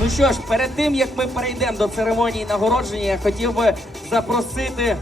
Ну що ж, перед тим як ми перейдемо до церемонії нагородження, я хотів би запросити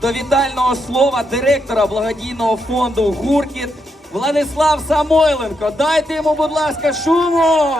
до вітального слова директора благодійного фонду Гуркіт Владислав Самойленко. Дайте йому, будь ласка, шуму!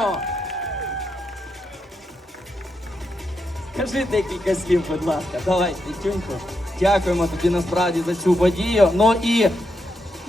Кажи декілька слів, будь ласка. Давай, Тютюнько. Дякуємо тобі насправді за цю подію. Ну і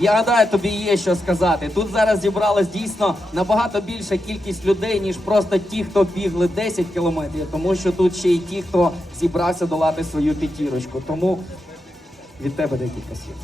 я гадаю, тобі є що сказати. Тут зараз зібралась дійсно набагато більша кількість людей, ніж просто ті, хто бігли 10 кілометрів, тому що тут ще й ті, хто зібрався долати свою п'ятірочку. Тому від тебе декілька слів.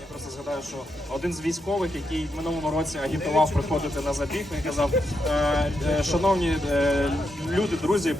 Я просто згадаю, що один з військових, який в минулому році агітував приходити на забіг, він казав: е, е, шановні е, люди, друзі.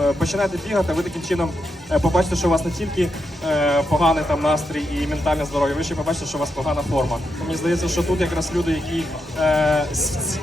Е, Починайте бігати, ви таким чином е, побачите, що у вас не тільки е, поганий там настрій і ментальне здоров'я, ви ще побачите, що у вас погана форма. Мені здається, що тут якраз люди, які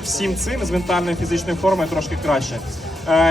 всім цим з ментальною фізичною формою трошки краще.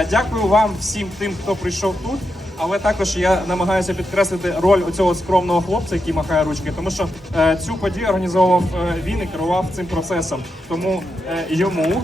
Дякую вам всім тим, хто прийшов тут. Але також я намагаюся підкреслити роль цього скромного хлопця, який махає ручки, тому що е, цю подію організовував е, він і керував цим процесом. Тому е, йому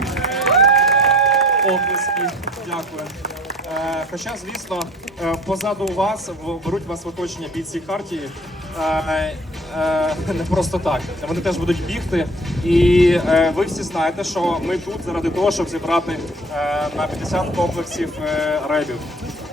оплески. Дякую. Е, хоча, звісно, е, позаду вас беруть вас в оточення бійці Хартії. Е, не просто так. Вони теж будуть бігти. І ви всі знаєте, що ми тут заради того, щоб зібрати на 50 комплексів ребів.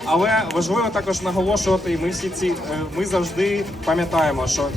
Але важливо також наголошувати, і ми всі ці ми завжди пам'ятаємо, що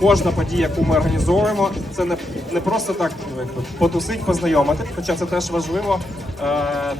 кожна подія, яку ми організовуємо, це не, не просто так ну, потусить, познайомити, хоча це теж важливо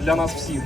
для нас всіх.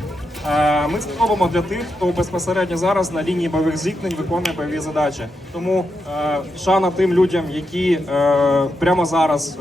Е, Ми це робимо для тих, хто безпосередньо зараз на лінії бойових зіткнень виконує бойові задачі. Тому е, шана тим людям, які е, прямо зараз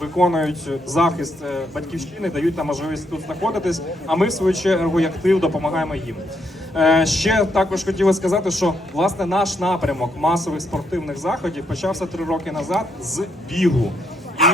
виконують захист батьківщини, дають нам можливість тут знаходитись. А ми в свою чергу як тил допомагаємо їм. Ще також хотіли сказати, що власне наш напрямок масових спортивних заходів почався три роки назад з бігу.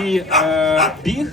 І е, біг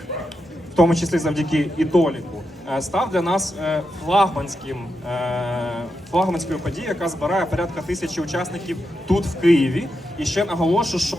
в тому числі завдяки і Толіку, е, став для нас е, флагманським е, флагманською подією, яка збирає порядка тисячі учасників тут в Києві. І ще наголошу, що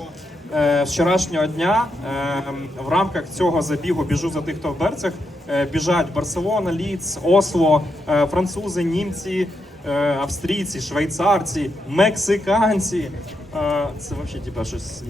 е, вчорашнього дня е, в рамках цього забігу біжу за тих, хто в берцях. е, Біжать Барселона, Ліц, Осло, е, французи, німці, е, австрійці, швейцарці, мексиканці. Е, Це взагалі типа щось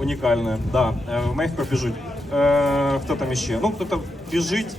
унікальне. Да, е, в Мехіко біжуть. Е, Хто там іще? Ну, тобто біжить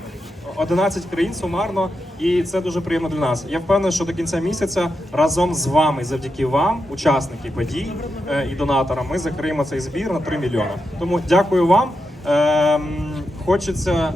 11 країн сумарно, і це дуже приємно для нас. Я впевнений, що до кінця місяця разом з вами, завдяки вам, учасники подій е, і донаторам, ми закриємо цей збір на 3 мільйони. Тому дякую вам. Ем, Хочеться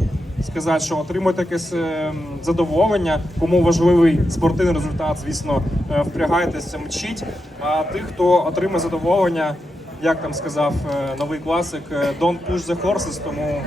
сказати, що отримуєте якесь ем, задоволення. Кому важливий спортивний результат, звісно, е, впрягайтеся, мчіть. А тих, хто отримає задоволення, як там сказав е, новий класик, don't push the horses, тому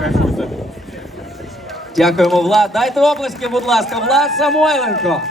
кайфуйте. Дякуємо, Влад. Дайте оплески, будь ласка, Влад Самойленко.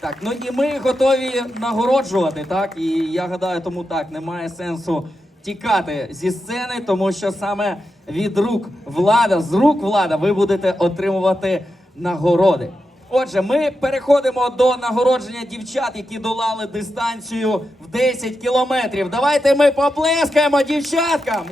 Так, ну і ми готові нагороджувати, так? І я гадаю, тому так немає сенсу тікати зі сцени, тому що саме від рук влада, з рук влада, ви будете отримувати нагороди. Отже, ми переходимо до нагородження дівчат, які долали дистанцію в 10 кілометрів. Давайте ми поплескаємо дівчаткам!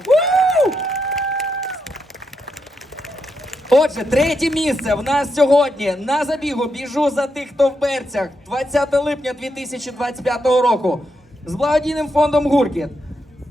Отже, третє місце в нас сьогодні на забігу біжу за тих, хто в берцях 20 липня 2025 року з благодійним фондом Гуркіт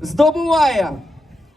здобуває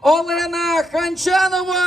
Олена Ханчанова!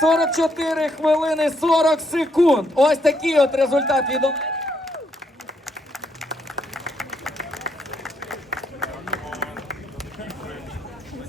44 хвилини 40 секунд. Ось такий от результат від Олени.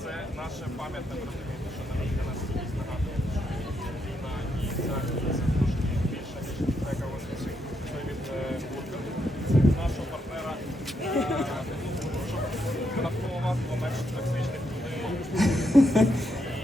Це наше пам'ятне розуміння, що навіть для нас якісь нагадує, що війна і ця це трошки більше, ніж безпека вони це від е, Гурка. Це від нашого партнера, е, щоб навколо вас було менше токсичних людей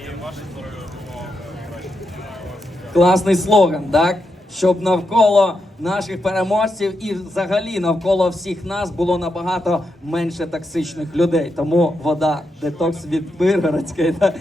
і ваше здоров'я було краще. Вітаю вас. Класний слоган, так? Щоб навколо наших переможців і взагалі навколо всіх нас було набагато менше токсичних людей. Тому вода детокс від Миргородської. так?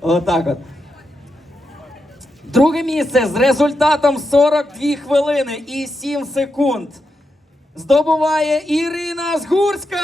Отак от. Друге місце з результатом 42 хвилини і 7 секунд. Здобуває Ірина Згурська.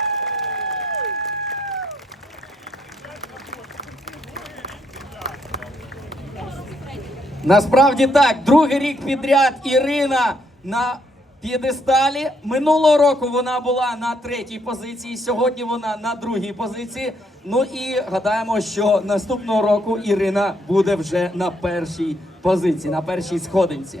Насправді так, другий рік підряд Ірина на п'єдесталі. Минулого року вона була на третій позиції, сьогодні вона на другій позиції. Ну і гадаємо, що наступного року Ірина буде вже на першій позиції, на першій сходинці.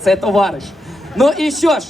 Це товариш. Ну і що ж,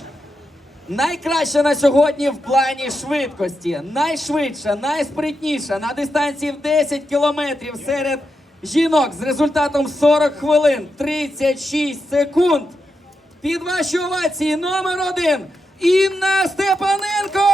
Найкраща на сьогодні в плані швидкості, найшвидша, найспритніша на дистанції в 10 кілометрів серед жінок з результатом 40 хвилин 36 секунд. Під ваші овації номер один Інна Степаненко!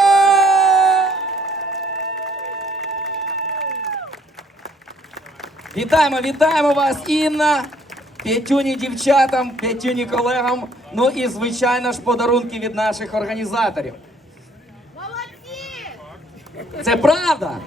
Вітаємо, вітаємо вас, Інна! П'ятюні дівчатам, п'ятюні колегам. Ну і звичайно ж подарунки від наших організаторів. Молодці! Це правда.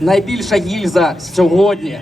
Найбільша гільза сьогодні.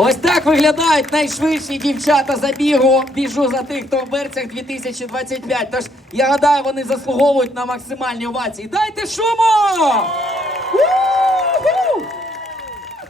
Ось так виглядають найшвидші дівчата забігу. Біжу за тих, хто в берцях 2025. Тож я гадаю, вони заслуговують на максимальні овації. Дайте шуму!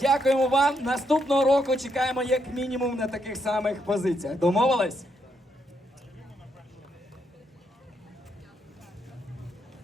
Дякуємо вам. Наступного року чекаємо як мінімум на таких самих позиціях. Домовились?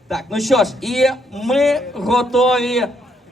Так, ну що ж, і ми готові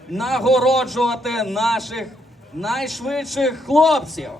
нагороджувати наших найшвидших хлопців.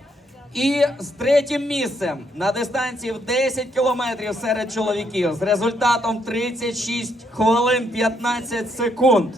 І з третім місцем на дистанції в 10 кілометрів серед чоловіків з результатом 36 хвилин 15 секунд.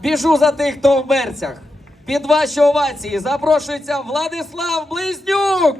Біжу за тих, хто в берцях. Під ваші овації запрошується Владислав Близнюк.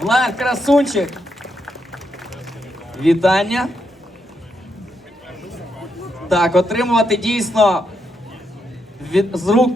Влад Красунчик. Вітання. Так, отримувати дійсно від з рук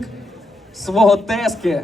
свого тески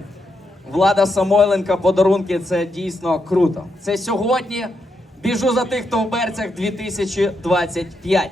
Влада Самойленка подарунки це дійсно круто. Це сьогодні біжу за тих, хто в берцях 2025.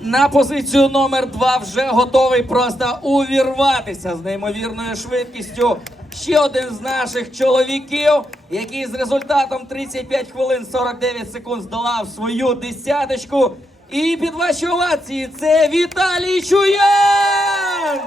На позицію номер два вже готовий просто увірватися з неймовірною швидкістю. Ще один з наших чоловіків, який з результатом 35 хвилин 49 секунд здолав свою десяточку. І під ваші овації це Віталій Чуян!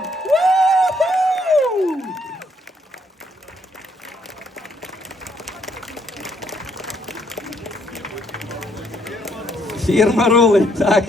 Фірма рулить, так.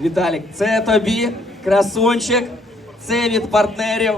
Віталік, це тобі, красунчик, це від партнерів.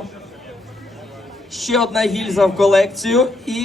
Ще одна гільза в колекцію і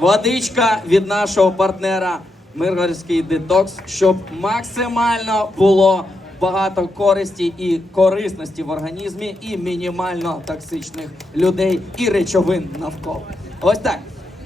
водичка від нашого партнера Миргородський детокс, щоб максимально було багато користі і корисності в організмі, і мінімально токсичних людей і речовин навколо. Ось так.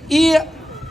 І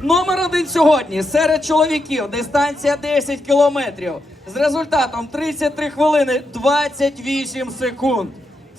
номер один сьогодні серед чоловіків дистанція 10 кілометрів з результатом 33 хвилини 28 секунд.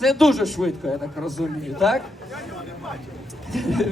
Це дуже швидко, я так розумію, так?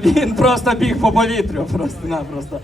Він просто біг по повітрю, просто-напросто.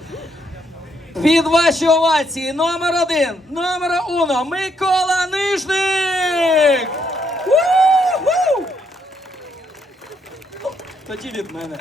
Під ваші овації номер один, номер уно, Микола Нижник! Тоді від мене.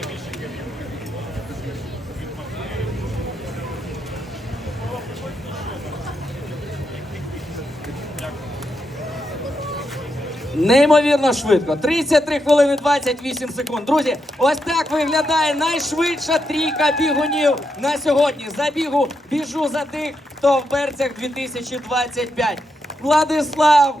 Неймовірно швидко. 33 хвилини 28 секунд. Друзі, ось так виглядає найшвидша трійка бігунів на сьогодні. Забігу біжу за тих, хто в берцях 2025. Владислав,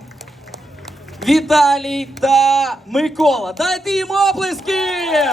Віталій та Микола. Дайте їм оплесків!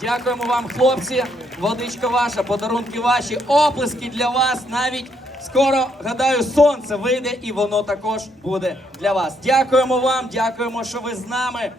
Дякуємо вам, хлопці. Водичка ваша, подарунки ваші, оплески для вас. Навіть скоро, гадаю, сонце вийде і воно також буде для вас. Дякуємо вам, дякуємо, що ви з нами.